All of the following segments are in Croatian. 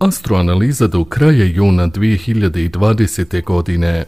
Astroanaliza do kraja juna 2020. godine.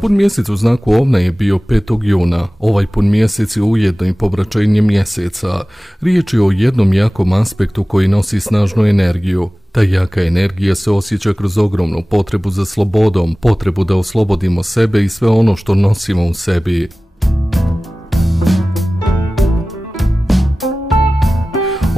Pun mjesec u znaku ovna je bio 5. juna. Ovaj pun mjesec je ujedno i povraćenje mjeseca. Riječ je o jednom jakom aspektu koji nosi snažnu energiju. Ta jaka energija se osjeća kroz ogromnu potrebu za slobodom, potrebu da oslobodimo sebe i sve ono što nosimo u sebi.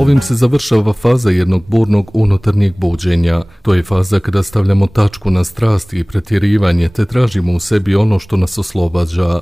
Ovim se završava faza jednog burnog unutarnjeg buđenja. To je faza kada stavljamo tačku na strasti i pretjerivanje te tražimo u sebi ono što nas oslobađa.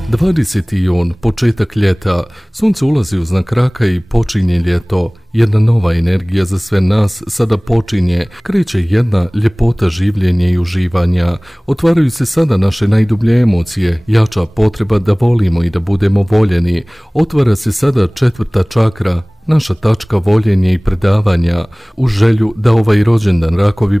20. jun, početak ljeta, sunce ulazi u znak raka i počinje ljeto. Jedna nova energija za sve nas sada počinje, kreće jedna ljepota življenja i uživanja. Otvaraju se sada naše najdublje emocije, jača potreba da volimo i da budemo voljeni. Otvara se sada četvrta čakra, naša tačka voljenja i predavanja u želju da ovaj rođendan rakovi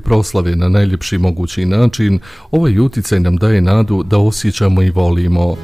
proslave na najljepši mogući način, ovaj uticaj nam daje nadu da osjećamo i volimo.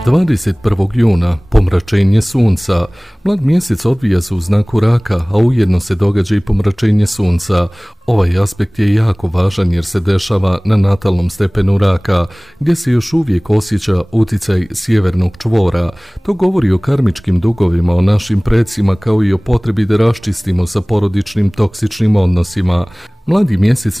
21. juna, pomračenje sunca. Mlad mjesec odvija se u znaku raka, a ujedno se događa i pomračenje sunca. Ovaj aspekt je jako važan jer se dešava na natalnom stepenu raka, gdje se još uvijek osjeća uticaj sjevernog čvora. To govori o karmičkim dugovima, o našim predsima kao i o potrebi da raščistimo sa porodičnim toksičnim odnosima. Mladi mjesec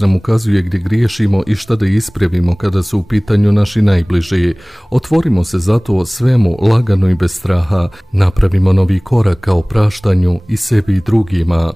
nam ukazuje gdje griješimo i šta da ispravimo kada su u pitanju naši najbliži. Otvorimo se zato svemu lagano i bez straha. Napravimo novi korak kao praštanju i sebi i drugima.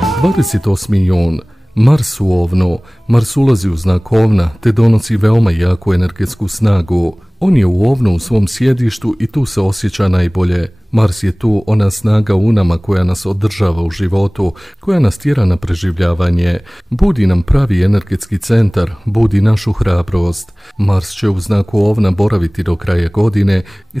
Dvadeset jun Mars u ovnu. Mars ulazi u znak ovna te donosi veoma jaku energetsku snagu. On je u ovnu u svom sjedištu i tu se osjeća najbolje. Mars je tu ona snaga u nama koja nas održava u životu, koja nas tjera na preživljavanje. Budi nam pravi energetski centar, budi našu hrabrost. Mars će u znaku ovna boraviti do kraja godine i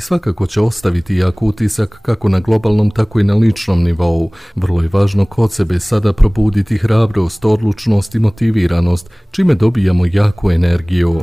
svakako će ostaviti jak utisak kako na globalnom tako i na ličnom nivou. Vrlo je važno kod sebe sada probuditi hrabrost, odlučnost i motiviranost, čime dobijamo jaku energiju.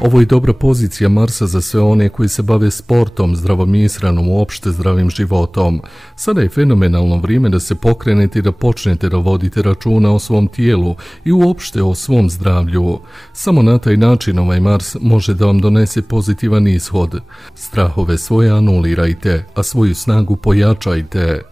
Ovo je dobra pozicija Marsa za sve one koji se bave sportom, zdravom ishranom, uopšte zdravim životom. Sada je fenomenalno vrijeme da se pokrenete i da počnete da vodite računa o svom tijelu i uopšte o svom zdravlju. Samo na taj način ovaj Mars može da vam donese pozitivan ishod. Strahove svoje anulirajte, a svoju snagu pojačajte.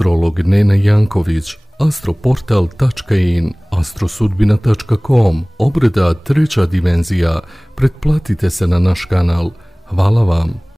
Astrolog Nena Janković, astroportal.in, astrosudbina.com, obreda treća dimenzija, pretplatite se na naš kanal. Hvala vam.